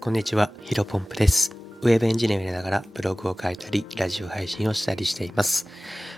こんにちは、ヒロポンプです。ウェブエンジニアをやりながらブログを書いたり、ラジオ配信をしたりしています。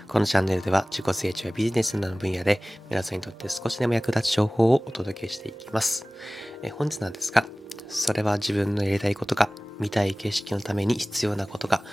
このチャンネルでは自己成長やビジネスなどの分野で皆さんにとって少しでも役立つ情報をお届けしていきます。え本日なんですが、それは自分のやりたいことか、見たい景色のために必要なことか、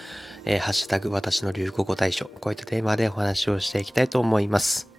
えーハッシュタグ私の流行語大賞、こういったテーマでお話をしていきたいと思います。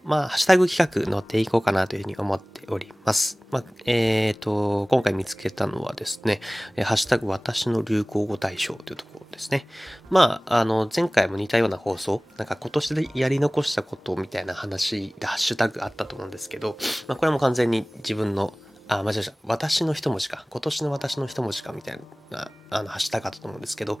まあ、ハッシュタグ企画乗っていこうかなというふうに思っております。まあ、えっ、と、今回見つけたのはですね、ハッシュタグ私の流行語大賞というところですね。まあ、あの、前回も似たような放送、なんか今年でやり残したことみたいな話でハッシュタグあったと思うんですけど、まあ、これも完全に自分のあ、間違えました。私の一文字か。今年の私の一文字かみたいな、あの、ハッシュタグあったと思うんですけど、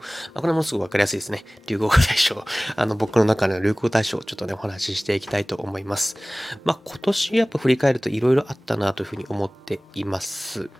ま、これもすぐわかりやすいですね。流行語大賞。あの、僕の中での流行語大賞をちょっとね、お話ししていきたいと思います。まあ、今年やっぱ振り返ると色々あったなというふうに思っています。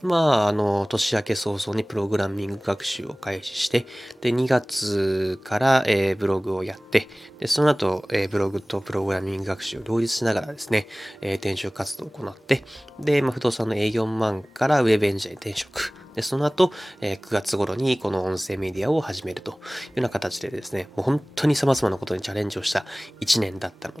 まあ、あの、年明け早々にプログラミング学習を開始して、で、2月から、えーブログをやって、で、その後、えーブログとプログラミング学習を両立しながらですね、えー転職活動を行って、で、まあ、不動産の営業マンからウェブエンジニアに転職。で、その後、えー9月頃にこの音声メディアを始めるというような形でですね、もう本当に様々なことにチャレンジをした1年だったの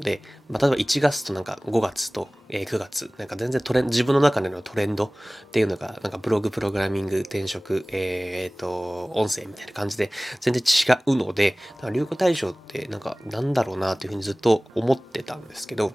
で、まあ、例えば1月となんか5月と、えー9月、なんか全然トレン自分の中でのトレンドっていうのが、なんかブログ、プログラミング、転職、えー、と、音声みたいな感じで全然違うので、流行大賞ってなんかなんだろうなというふうにずっと思ってたんですけど、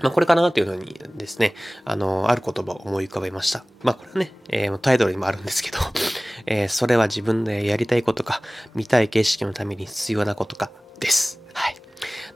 まあ、これかなというふうにですね、あの、ある言葉を思い浮かべました。まあ、これはね、えータイトルにもあるんですけど、えーそれは自分でやりたいことか、見たい景色のために必要なことか、です。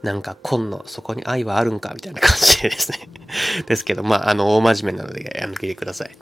なんか、今のそこに愛はあるんかみたいな感じでですね。ですけど、まあ、あの、大真面目なので、あの、聞いてください。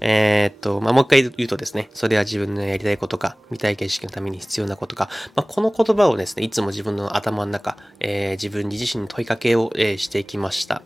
えーっと、まあ、もう一回言うとですね、それは自分のやりたいことか、見たい景色のために必要なことか、まあ、この言葉をですね、いつも自分の頭の中、えー自分自身に問いかけを、えーしていきました。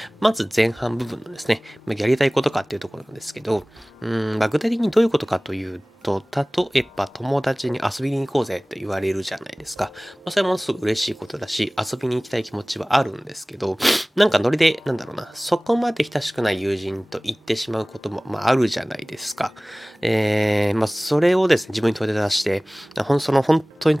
まず前半部分のですね、やりたいことかっていうところなんですけど、うん、まあ、具体的にどういうことかというと、と例えば友達に遊びに行こうぜって言われるじゃないですか。まあ、それものすごく嬉しいことだし、遊びに行きたい気持ちはあるんですけど、なんかノリで、なんだろうな、そこまで親しくない友人と言ってしまうことも、まあ、あるじゃないですか。えー、まあ、それをですね、自分に問い出して、ほんその本当に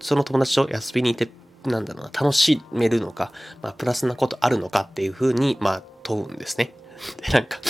その友達と遊びに行って、なんだろうな、楽しめるのか、まあ、プラスなことあるのかっていうふうに、まあ、問うんですね。で、なんか、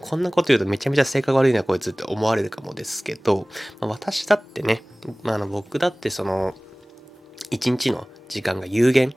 こんなこと言うとめちゃめちゃ性格悪いなこいつって思われるかもですけど、まあ、私だってね、まあ、あの僕だってその、一日の時間が有限、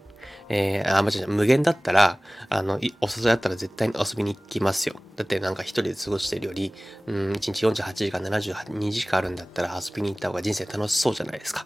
えー、あ、間違えた無限だったら、あの、お誘いだったら絶対に遊びに行きますよ。だってなんか一人で過ごしてるより、うん、1日48時間、72時間あるんだったら遊びに行った方が人生楽しそうじゃないですか。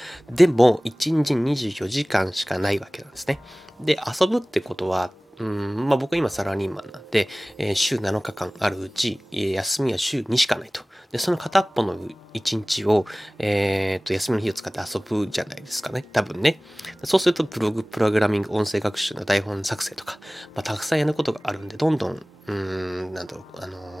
でも、1日24時間しかないわけなんですね。で、遊ぶってことは、うん、まあ僕今サラリーマンなんで、えー週7日間あるうち、えー休みは週2しかないと。で、その片っぽの1日を、えーと、休みの日を使って遊ぶじゃないですかね。多分ね。そうすると、ブログ、プログラミング、音声学習の台本作成とか、まあ、たくさんやることがあるんで、どんどん、うん、なんだろう、あのー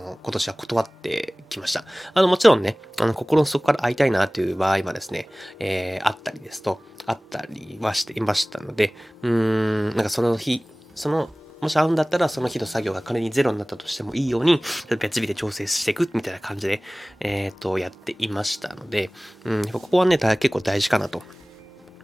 今年は断ってきました。あの、もちろんね、あの、心の底から会いたいなという場合はですね、えーあったりですと、あったりはしていましたので、うん、なんかその日、その、もし会うんだったら、その日の作業が仮にゼロになったとしてもいいように、別日で調整していくみたいな感じで、えっ、と、やっていましたので、うん、ここはね、結構大事かなと。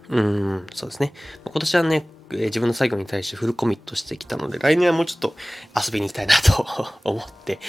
うん、そうですね。今年はね、自分の作業に対してフルコミットしてきたので、来年はもうちょっと遊びに行きたいなと 思って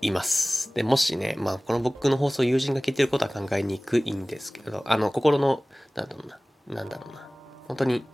います。で、もしね、まあ、この僕の放送友人が聞いてることは考えにくいんですけど、あの、心の、なんだろうな、なんだろうな、本当に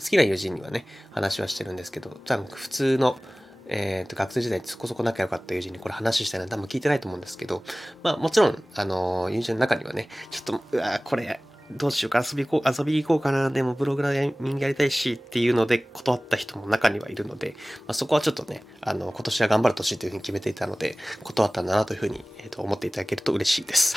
好きな友人にはね、話はしてるんですけど、多分普通の、えー、と学生時代そこそこ仲良かった友人にこれ話したいな多分聞いてないと思うんですけど、まあもちろん、あの友人の中にはね、ちょっと、うわーこれ、どうしようか遊び行こう、遊び行こうかな、でもブログラミングやりたいしっていうので断った人も中にはいるので、まあ、そこはちょっとね、あの、今年は頑張る年というふうに決めていたので、断ったんだなというふうに、えー、と思っていただけると嬉しいです。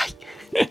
はい。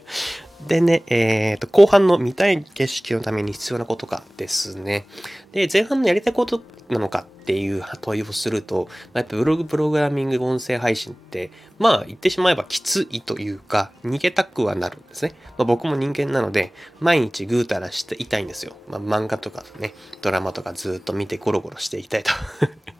でね、えー、と、後半の見たい景色のために必要なことかですね。で、前半のやりたいことなのかっていう問いをすると、やっぱブログプログラミング音声配信って、まあ言ってしまえばきついというか、逃げたくはなるんですね。まあ、僕も人間なので、毎日ぐうたらしていたいんですよ。まあ、漫画とかね、ドラマとかずっと見てゴロゴロしていきたいと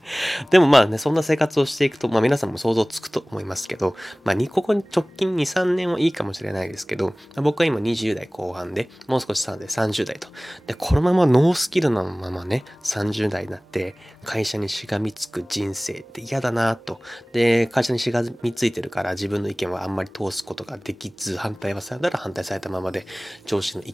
でもまあね、そんな生活をしていくと、まあ皆さんも想像つくと思いますけど、まあここに直近2、3年はいいかもしれないですけど、僕は今20代後半で、もう少し差で30代と。で、このままノースキルのままね、30代になって会社にしがみつく人生って嫌だなと。で、会社にしがみついてるから自分の意見はあんまり通すことができず、反対はされたら反対されたままで、上司の意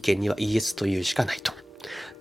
見にはイエスというしかないと。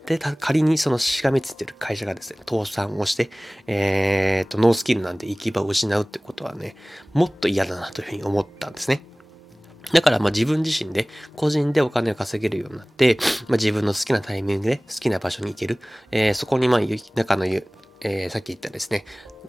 で、仮にそのしがみついてる会社がですね、倒産をして、えー、と、ノースキルなんで行き場を失うってことはね、もっと嫌だなというふうに思ったんですね。だからまあ自分自身で個人でお金を稼げるようになって、まあ、自分の好きなタイミングで好きな場所に行ける。えー、そこにまあ中のえー、さっき言ったですね、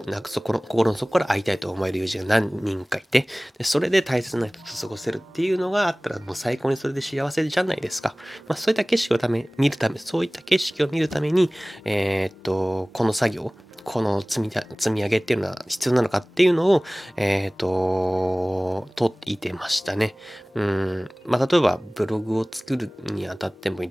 なんかそこの心の底から会いたいと思える友人が何人かいて、でそれで大切な人と過ごせるっていうのがあったらもう最高にそれで幸せじゃないですか。まあそういった景色をため、見るため、そういった景色を見るために、えー、っと、この作業、この積み積み上げっていうのは必要なのかっていうのを、えっ、ー、と、といてましたね。うん。まあ、例えばブログを作るにあたっても1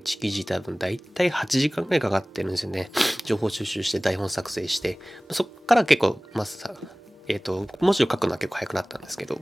記事多分大体8時間くらいかかってるんですよね。情報収集して台本作成して。そっから結構、まあ、えっ、ー、と、文字を書くのは結構早くなったんですけど、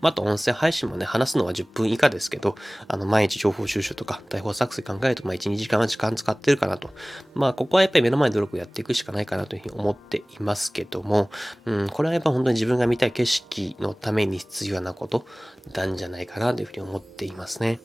まあ、あと音声配信もね、話すのは10分以下ですけど、あの、毎日情報収集とか、台本作成考えると、まあ、1、2時間は時間使ってるかなと。まあ、ここはやっぱり目の前で努力をやっていくしかないかなというふうに思っていますけども、うん、これはやっぱ本当に自分が見たい景色のために必要なことなんじゃないかなというふうに思っていますね。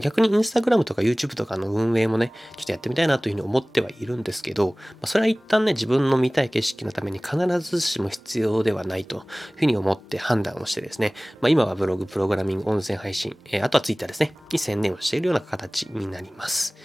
逆にインスタグラムとか YouTube とかの運営もね、ちょっとやってみたいなというふうに思ってはいるんですけど、まそれは一旦ね、自分の見たい景色のために必ずしも必要ではないというふうに思って判断をしてですね、まあ、今はブログ、プログラミング、音声配信、え、あとは Twitter ですね、に専念をしているような形になります。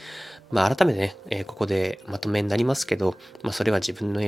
まあ、改めてね、え、ここでまとめになりますけど、まあ、それは自分の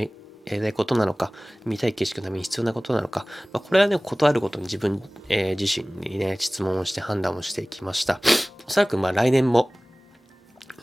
やりたいことなのか、見たい景色のために必要なことなのか、まあ、これはね、断るごとに自分、えー、自身にね、質問をして判断をしていきました。おそらくまあ来年も、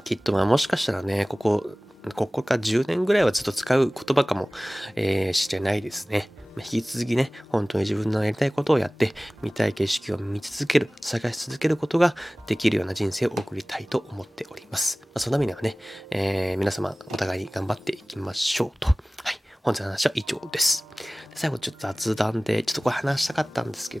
きっとまあもしかしたらね、ここ、ここか10年ぐらいはずっと使う言葉かも、えー、してないですね。引き続きね、本当に自分のやりたいことをやって、見たい景色を見続ける、探し続けることができるような人生を送りたいと思っております。まあ、そのためにはね、えー、皆様お互いに頑張っていきましょうと。はい。本日の話は以上です。で最後ちょっと雑談で、ちょっとこれ話したかったんですけ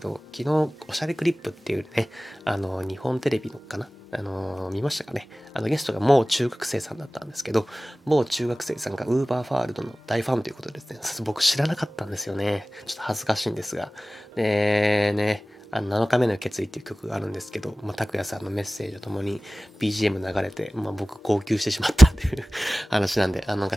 ど、昨日、おしゃれクリップっていうね、あの、日本テレビのかなあの見ましたかねあのゲストがもう中学生さんだったんですけど、もう中学生さんがウーバーファールドの大ファンということでですね、僕知らなかったんですよね。ちょっと恥ずかしいんですが。でね、あの7日目の決意っていう曲があるんですけど、まあ、拓也さんのメッセージとともに BGM 流れて、まあ、僕号泣してしまったっていう 話なんで、あのなんか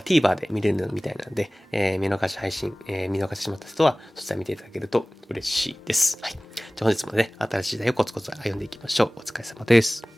TVer で見れるみたいなんで、えー、見逃し配信、えー、見逃してしまった人は、そちら見ていただけると嬉しいです。はい。じゃあ本日もね、新しい時代をコツコツ歩んでいきましょう。お疲れ様です。